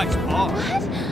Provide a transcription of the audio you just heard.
Nice bar. What?